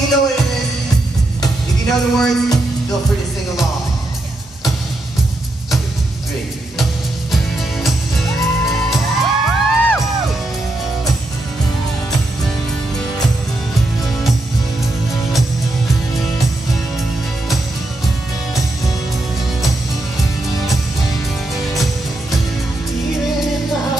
you know what it is. If you know the words, feel free to sing.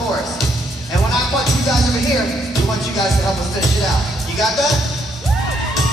chorus. And when I put you guys over here, we want you guys to help us finish it out. You got that?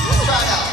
Let's try it out.